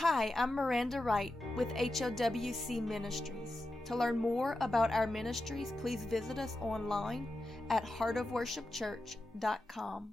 Hi, I'm Miranda Wright with HOWC Ministries. To learn more about our ministries, please visit us online at heartofworshipchurch.com.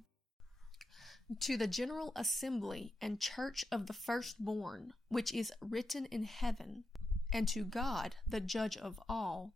To the General Assembly and Church of the Firstborn, which is written in heaven, and to God, the Judge of all,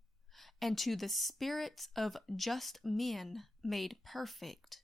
and to the spirits of just men made perfect,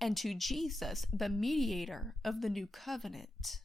and to Jesus, the mediator of the new covenant,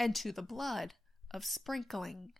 and to the blood of sprinkling,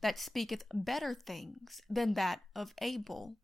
that speaketh better things than that of Abel.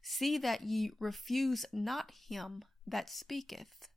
See that ye refuse not him that speaketh.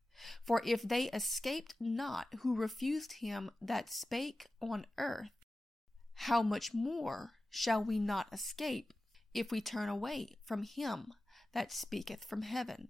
For if they escaped not who refused him that spake on earth, how much more shall we not escape if we turn away from him that speaketh from heaven,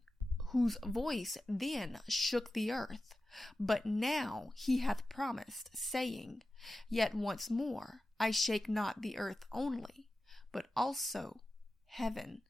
whose voice then shook the earth? But now he hath promised, saying, Yet once more I shake not the earth only, but also heaven.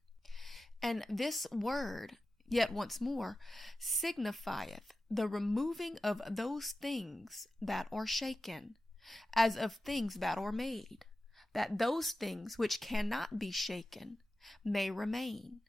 And this word, yet once more, signifieth the removing of those things that are shaken, as of things that are made, that those things which cannot be shaken may remain.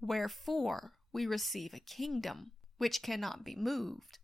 Wherefore we receive a kingdom which cannot be moved.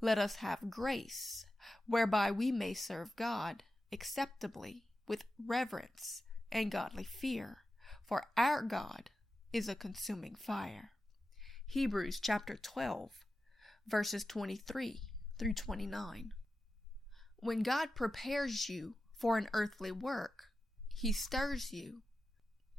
Let us have grace, whereby we may serve God acceptably with reverence and godly fear, for our God is a consuming fire. Hebrews chapter 12, verses 23 through 29. When God prepares you for an earthly work, he stirs you.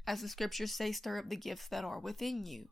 As the scriptures say, stir up the gifts that are within you.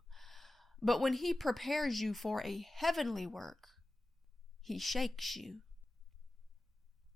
But when he prepares you for a heavenly work, he shakes you.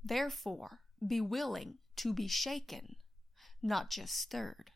Therefore, be willing to be shaken, not just stirred.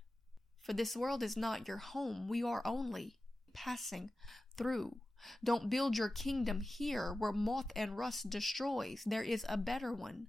For this world is not your home. We are only passing through. Don't build your kingdom here where moth and rust destroys. There is a better one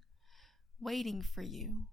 waiting for you.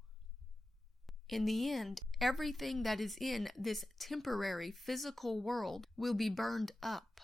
In the end, everything that is in this temporary physical world will be burned up.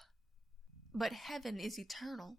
But heaven is eternal.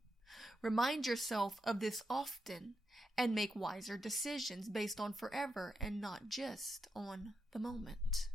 Remind yourself of this often and make wiser decisions based on forever and not just on the moment.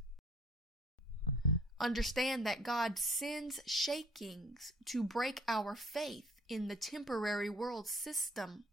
Understand that God sends shakings to break our faith in the temporary world system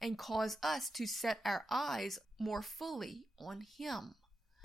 and cause us to set our eyes more fully on Him.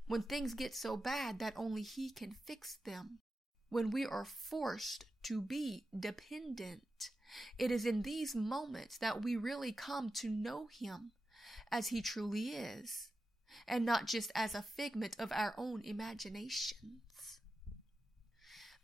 When things get so bad that only He can fix them, when we are forced to be dependent, it is in these moments that we really come to know Him as He truly is, and not just as a figment of our own imaginations.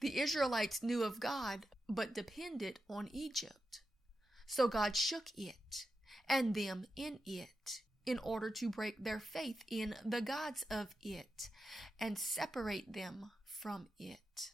The Israelites knew of God, but depended on Egypt. So God shook it and them in it in order to break their faith in the gods of it and separate them from it.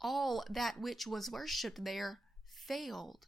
All that which was worshipped there failed,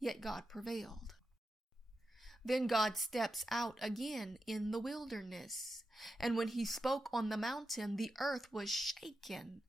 yet God prevailed. Then God steps out again in the wilderness, and when he spoke on the mountain, the earth was shaken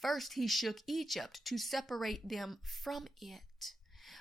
First, he shook Egypt to separate them from it.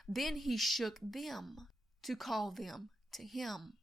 Then he shook them to call them to him.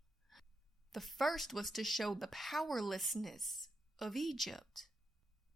The first was to show the powerlessness of Egypt,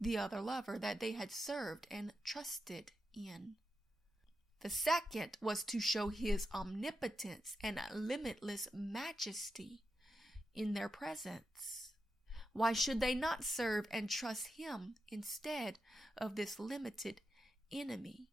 the other lover that they had served and trusted in. The second was to show his omnipotence and limitless majesty in their presence. Why should they not serve and trust him instead of this limited enemy?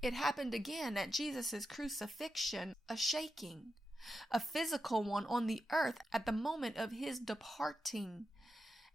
It happened again at Jesus' crucifixion, a shaking, a physical one on the earth at the moment of his departing,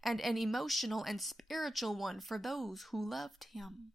and an emotional and spiritual one for those who loved him.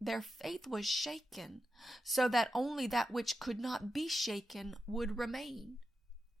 Their faith was shaken, so that only that which could not be shaken would remain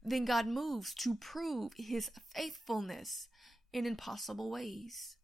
then God moves to prove his faithfulness in impossible ways.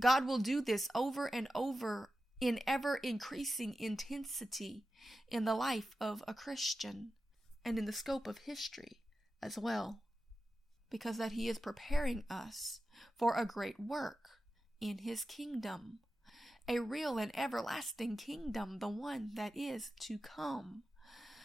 God will do this over and over in ever increasing intensity in the life of a Christian and in the scope of history as well, because that he is preparing us for a great work in his kingdom, a real and everlasting kingdom, the one that is to come.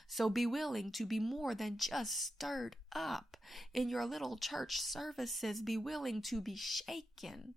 So be willing to be more than just stirred up in your little church services. Be willing to be shaken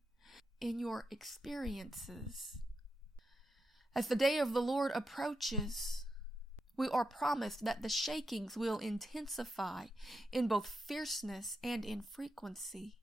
in your experiences. As the day of the Lord approaches, we are promised that the shakings will intensify in both fierceness and in frequency.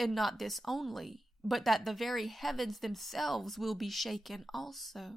And not this only, but that the very heavens themselves will be shaken also.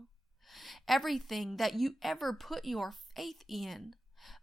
Everything that you ever put your faith in,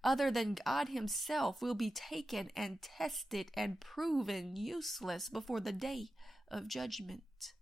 other than God Himself, will be taken and tested and proven useless before the day of judgment.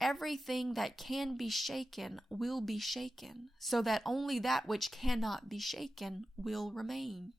Everything that can be shaken will be shaken, so that only that which cannot be shaken will remain.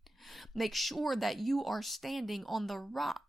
Make sure that you are standing on the rock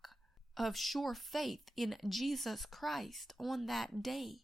of sure faith in Jesus Christ on that day,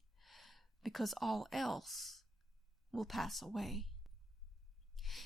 because all else will pass away.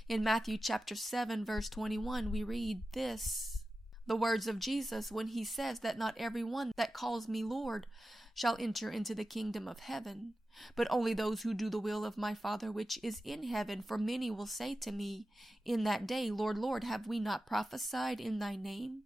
In Matthew chapter 7 verse 21 we read this the words of Jesus when he says that not every one that calls me Lord shall enter into the kingdom of heaven, but only those who do the will of my Father which is in heaven. For many will say to me in that day, Lord, Lord, have we not prophesied in thy name?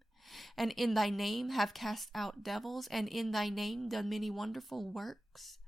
And in thy name have cast out devils, and in thy name done many wonderful works?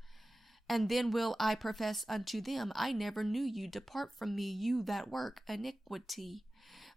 And then will I profess unto them, I never knew you. Depart from me, you that work iniquity.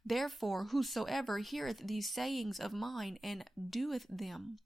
Therefore, whosoever heareth these sayings of mine and doeth them,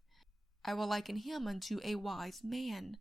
I will liken him unto a wise man,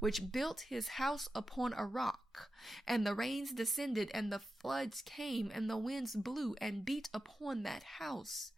which built his house upon a rock. And the rains descended, and the floods came, and the winds blew and beat upon that house.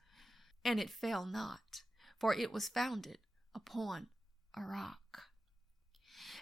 And it fell not, for it was founded upon a rock.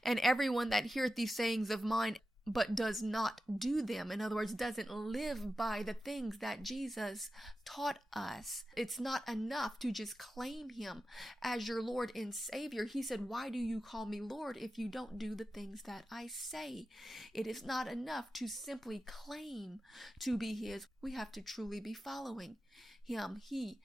And everyone that heareth these sayings of mine but does not do them. In other words, doesn't live by the things that Jesus taught us. It's not enough to just claim him as your Lord and Savior. He said, Why do you call me Lord if you don't do the things that I say? It is not enough to simply claim to be his. We have to truly be following him, he,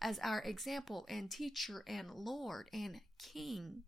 as our example and teacher and Lord and King.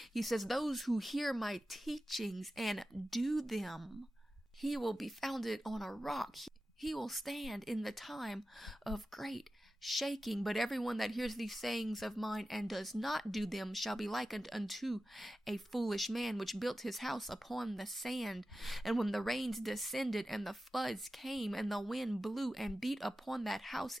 He says, Those who hear my teachings and do them, he will be founded on a rock. He will stand in the time of great shaking. But everyone that hears these sayings of mine and does not do them shall be likened unto a foolish man which built his house upon the sand. And when the rains descended and the floods came and the wind blew and beat upon that house,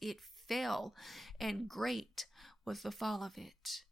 it fell, and great was the fall of it.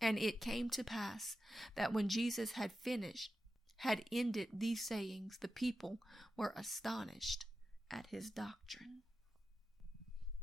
And it came to pass that when Jesus had finished, had ended these sayings, the people were astonished at his doctrine.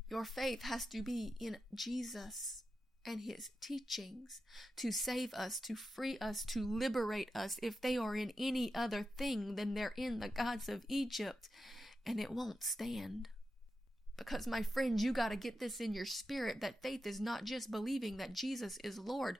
Your faith has to be in Jesus and his teachings to save us, to free us, to liberate us. If they are in any other thing, then they're in the gods of Egypt, and it won't stand. Because, my friends, you got to get this in your spirit that faith is not just believing that Jesus is Lord,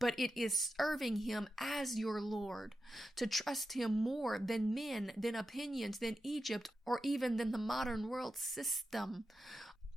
but it is serving Him as your Lord, to trust Him more than men, than opinions, than Egypt, or even than the modern world system.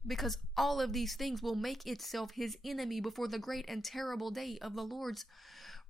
Because all of these things will make itself His enemy before the great and terrible day of the Lord's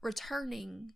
returning.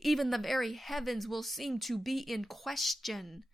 Even the very heavens will seem to be in question.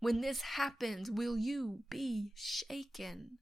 When this happens, will you be shaken?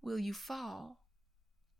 Will you fall?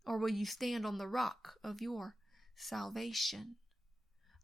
Or will you stand on the rock of your salvation,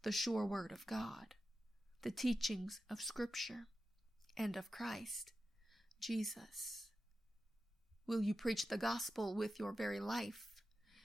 the sure word of God, the teachings of Scripture, and of Christ, Jesus? Will you preach the gospel with your very life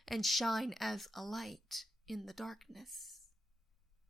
and shine as a light in the darkness?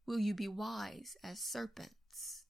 Will you be wise as serpents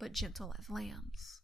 but gentle as lambs.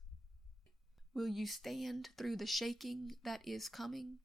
Will you stand through the shaking that is coming?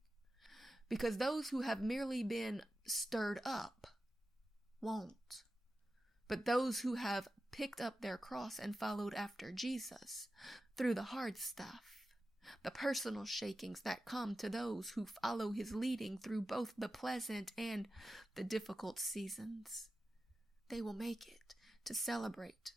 Because those who have merely been stirred up won't. But those who have picked up their cross and followed after Jesus through the hard stuff, the personal shakings that come to those who follow his leading through both the pleasant and the difficult seasons, they will make it to celebrate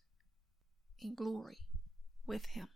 in glory with him.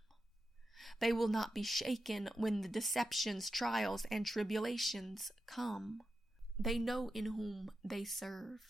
They will not be shaken when the deceptions, trials, and tribulations come. They know in whom they serve,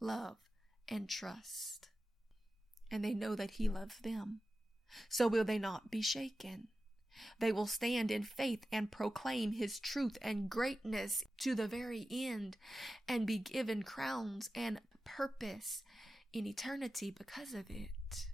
love, and trust. And they know that he loves them. So will they not be shaken. They will stand in faith and proclaim his truth and greatness to the very end and be given crowns and purpose in eternity because of it.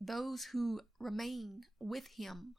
Those who remain with him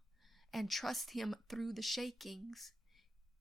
and trust him through the shakings,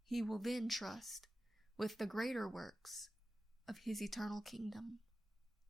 he will then trust with the greater works of his eternal kingdom.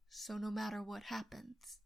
So no matter what happens,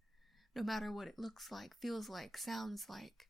no matter what it looks like, feels like, sounds like,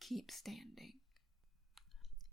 keep standing.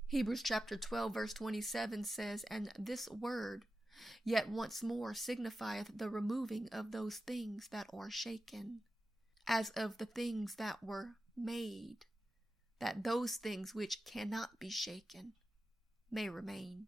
Hebrews chapter 12, verse 27 says, And this word yet once more signifieth the removing of those things that are shaken, as of the things that were made, that those things which cannot be shaken may remain.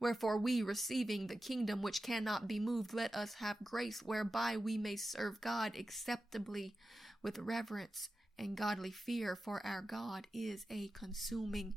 Wherefore we, receiving the kingdom which cannot be moved, let us have grace whereby we may serve God acceptably with reverence and godly fear, for our God is a consuming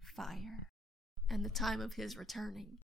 fire, and the time of his returning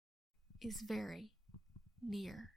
is very near.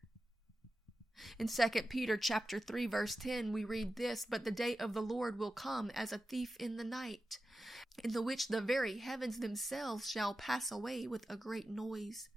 In 2 Peter chapter 3 verse 10 we read this, but the day of the Lord will come as a thief in the night, in the which the very heavens themselves shall pass away with a great noise,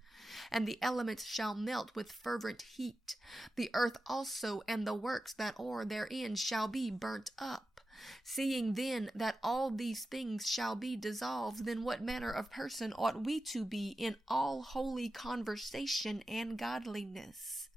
and the elements shall melt with fervent heat. The earth also and the works that are therein shall be burnt up. Seeing then that all these things shall be dissolved, then what manner of person ought we to be in all holy conversation and godliness?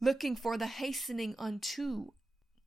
Looking for the hastening unto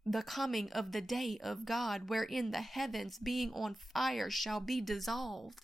the coming of the day of God, wherein the heavens being on fire shall be dissolved,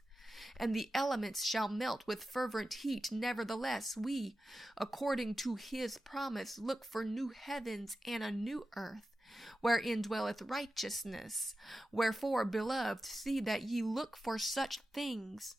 and the elements shall melt with fervent heat. Nevertheless, we, according to his promise, look for new heavens and a new earth, wherein dwelleth righteousness. Wherefore, beloved, see that ye look for such things.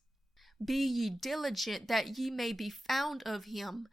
Be ye diligent that ye may be found of him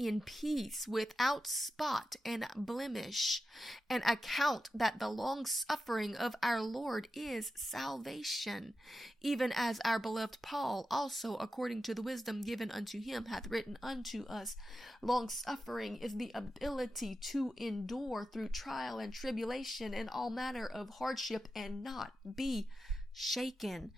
in peace without spot and blemish, and account that the long suffering of our Lord is salvation, even as our beloved Paul also, according to the wisdom given unto him, hath written unto us. Long suffering is the ability to endure through trial and tribulation and all manner of hardship and not be shaken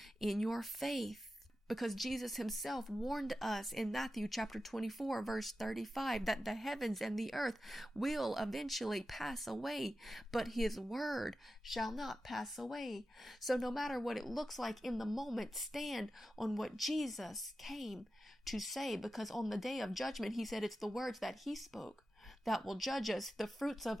in your faith because Jesus himself warned us in Matthew chapter 24 verse 35 that the heavens and the earth will eventually pass away, but his word shall not pass away. So no matter what it looks like in the moment, stand on what Jesus came to say because on the day of judgment he said it's the words that he spoke that will judge us. The fruits of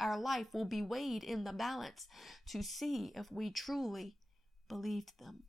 our life will be weighed in the balance to see if we truly believed them.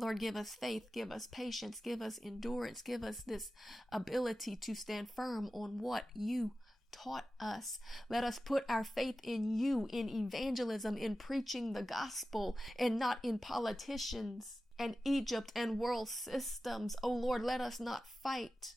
Lord, give us faith, give us patience, give us endurance, give us this ability to stand firm on what you taught us. Let us put our faith in you, in evangelism, in preaching the gospel, and not in politicians and Egypt and world systems. Oh Lord, let us not fight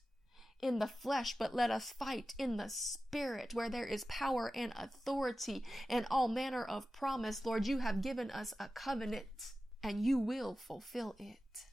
in the flesh, but let us fight in the spirit, where there is power and authority and all manner of promise. Lord, you have given us a covenant and you will fulfill it.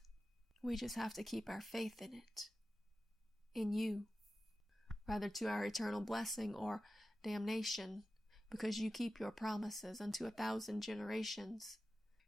We just have to keep our faith in it, in you, rather to our eternal blessing or damnation, because you keep your promises unto a thousand generations.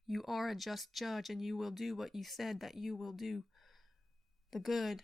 You are a just judge, and you will do what you said that you will do, the good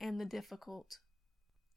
and the difficult,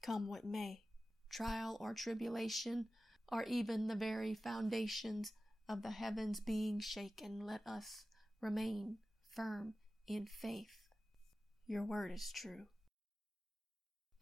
come what may, trial or tribulation, or even the very foundations of the heavens being shaken. Let us remain firm in faith. Your word is true.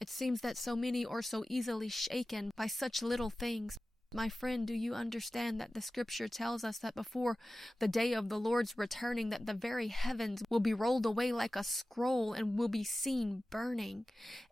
It seems that so many are so easily shaken by such little things. My friend, do you understand that the scripture tells us that before the day of the Lord's returning that the very heavens will be rolled away like a scroll and will be seen burning.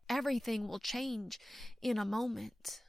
Everything will change in a moment.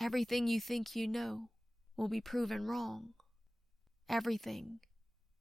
Everything you think you know will be proven wrong. Everything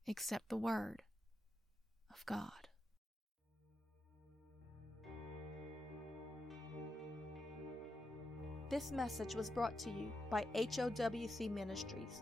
except the Word of God. This message was brought to you by HOWC Ministries.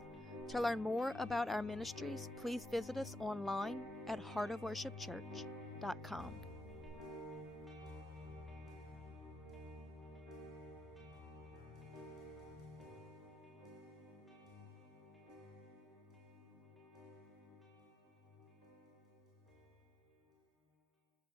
To learn more about our ministries, please visit us online at heartofworshipchurch.com.